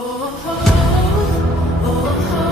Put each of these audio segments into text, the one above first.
oh, oh, oh. oh, oh, oh.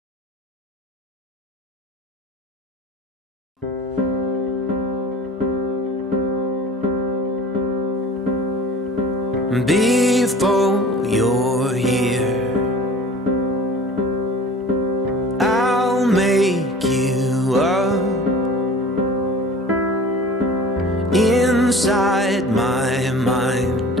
inside my mind.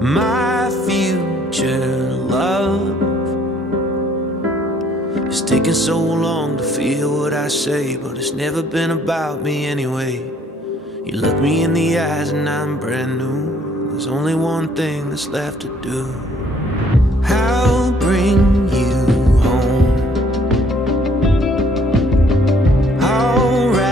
My future love. is taking so long to feel what I say, but it's never been about me anyway. You look me in the eyes and I'm brand new. There's only one thing that's left to do. How bring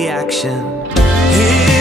reaction. Hey.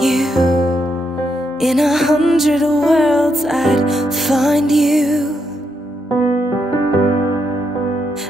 you. In a hundred worlds I'd find you.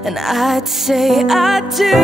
And I'd say I do.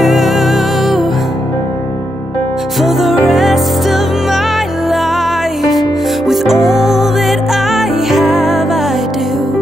For the rest of my life with all that I have I do.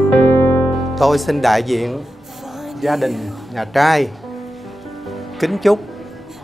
Tôi xin đại diện gia đình nhà trai. Kính chúc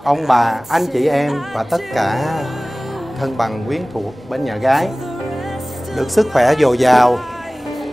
ông bà anh chị em và tất cả thân bằng quyến thuộc bên nhà gái. Được sức khỏe dồi dào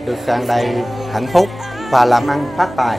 được tràn đầy hạnh phúc và làm ăn phát tài.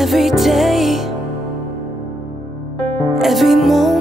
Every day, every moment.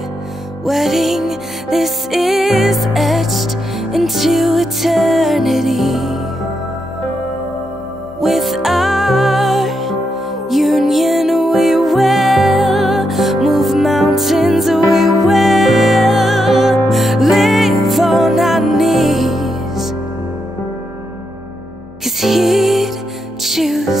he'd choose.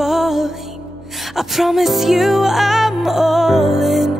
falling. I promise you I'm all in,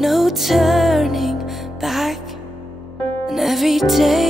no turning back. And every day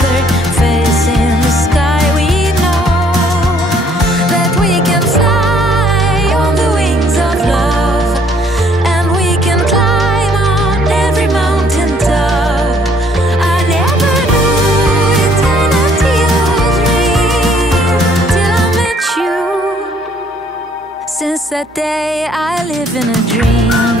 day I live in a dream.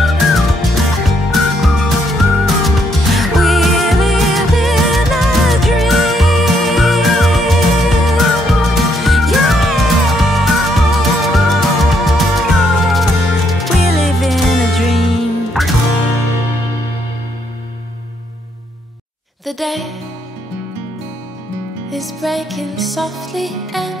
the end.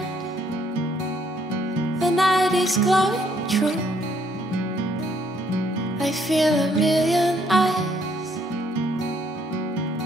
The night is glowing true. I feel a million eyes,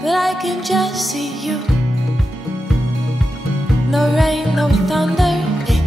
but I can just see you. No rain, no thunder. Eh.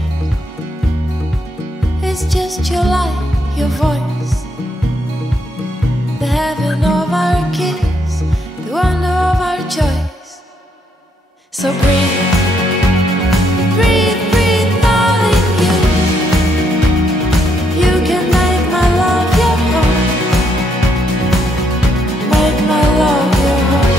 It's just your light, your voice, the heaven of our kiss, the wonder of our choice. So breathe.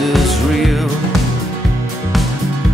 is real.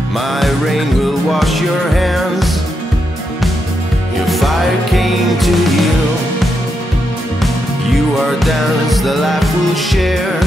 My rain will wash your hands. Your fire came to heal. You are dance, the life we'll share.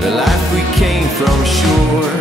The life we came from sure.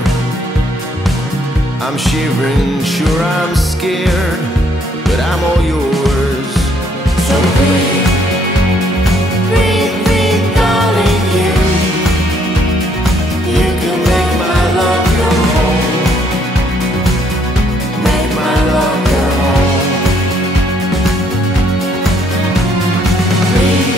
I'm shivering, sure I'm scared, but I'm all yours. So breathe.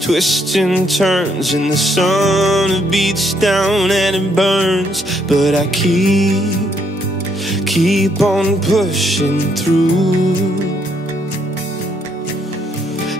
Twists and turns, and the sun beats down and it burns. But I keep, keep on pushing through.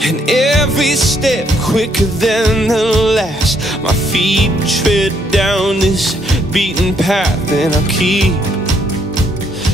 And every step quicker than the last. My feet tread down this beaten path, and I keep,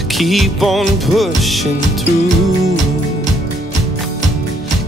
keep on pushing through.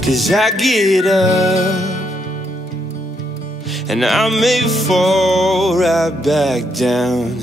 Cause I get up, and I may fall right back down.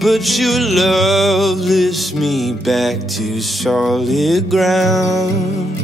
But your love lifts me back to solid ground.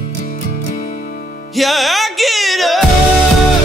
Yeah, I get up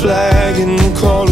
flag and call